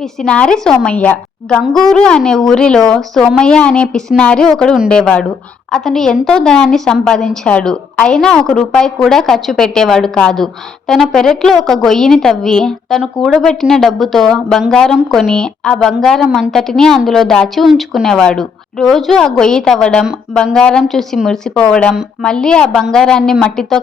పిసినారి సోమయ్య. గంగూరు అనే ఊరిలో సోమయ్య అనే పిసినారి ఒకడు ఉండేవాడు. అతను ఎంతో ధనాన్ని సంపాదించాడు. అయినా ఒక రూపాయి కూడా ఖర్చు పెట్టేవాడు కాదు. తన పెరట్లో ఒక గొయ్యిని తవ్వి తను కూడబెట్టిన డబ్బుతో బంగారం కొని ఆ బంగారం అంతటినీ అందులో దాచి ఉంచుకునేవాడు. రోజు ఆ గొయ్యి తవ్వడం బంగారం చూసి మురిసిపోవడం మళ్ళీ ఆ బంగారాన్ని మట్టితో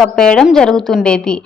కప్పేయడం జరుగుతుండేది.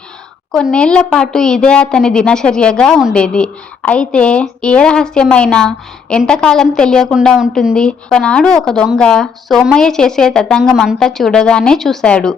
కొన్నేళ్ళ పాటు ఇదే అతని దినచర్యగా ఉండేది. అయితే ఏ రహస్యమైనా? ఎంతకాలం తెలియకుండా ఉంటుంది. ఒకనాడు ఒక దొంగ సోమయ్య చేసే తతంగం అంతా చూడగానే చూశాడు.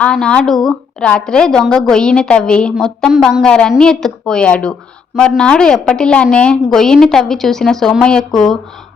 ఆనాడు రాత్రే దొంగ గొయ్యిని తవ్వి మొత్తం బంగారాన్ని ఎత్తుకుపోయాడు. మర్నాడు ఎప్పటిలానే గొయ్యిని తవ్వి చూసిన సోమయ్యకు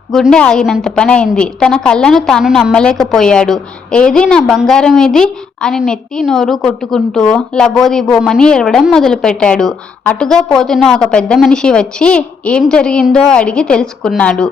గుండె ఆగినంత పని అయింది తన కళ్ళను తాను నమ్మలేకపోయాడు. ఏది నా బంగారం ఏది అని నెత్తి నోరు కొట్టుకుంటూ లబోదిబోమని ఎరవడం మొదలుపెట్టాడు. అటుగా పోతున్న ఒక పెద్ద మనిషి వచ్చి ఏం జరిగిందో అడిగి తెలుసుకున్నాడు.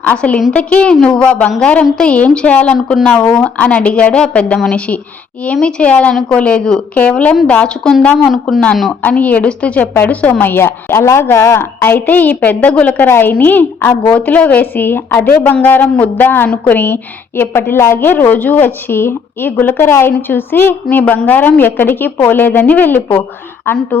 అసలు ఇంతకీ నువ్వు ఆ బంగారంతో ఏం చేయాలనుకున్నావు? అని అడిగాడు ఆ పెద్ద మనిషి. ఏమీ చేయాలనుకోలేదు. కేవలం దాచుకుందాం అనుకున్నాను అని ఏడుస్తూ చెప్పాడు సోమయ్య. అలాగా? అయితే ఈ పెద్ద గులకరాయిని ఆ గోతిలో వేసి అదే బంగారం ముద్ద అనుకుని ఎప్పటిలాగే రోజూ వచ్చి ఈ గులకరాయిని చూసి నీ బంగారం ఎక్కడికి పోలేదని వెళ్ళిపో అంటూ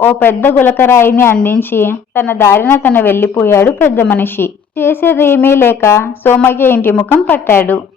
ఓ పెద్ద గులకరాయిని అందించి తన దారిన తన వెళ్ళిపోయాడు పెద్ద మనిషి. చేసేదేమీ లేక సోమయ్య ఇంటి ముఖం పట్టాడు.